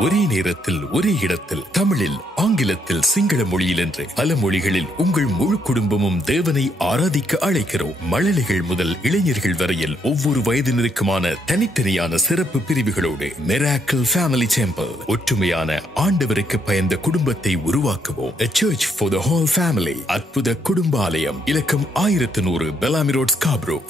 ஒரே நேரத்தில் ஒரே இடத்தில் தமிழில் ஆங்கிலத்தில் சிங்கள மொழியில் என்று பல மொழிகளில் உங்கள் முழு குடும்பமும் தேவனை ஆராதிக்க அழைக்கிறோம். மழலைகள் முதல் இளைஞர்கள் வரையில் ஒவ்வொரு வயதினருக்குமான தனித்தனியான சிறப்பு பிரிவுகளோடு மெராக்கிள் ஃபேமிலி சேம்பர் ஒற்றுமையான ஆண்டவருக்கு பயந்த குடும்பத்தை உருவாக்குவோம். Church for the the family அற்புத குடும்ப ஆலயம் இலக்கம் ஆயிரத்து நூறு Bellamy road Scarborough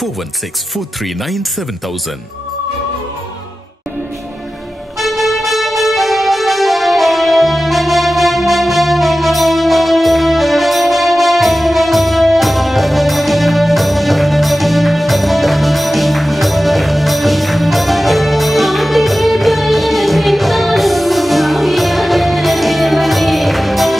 four one six four three nine seven thousand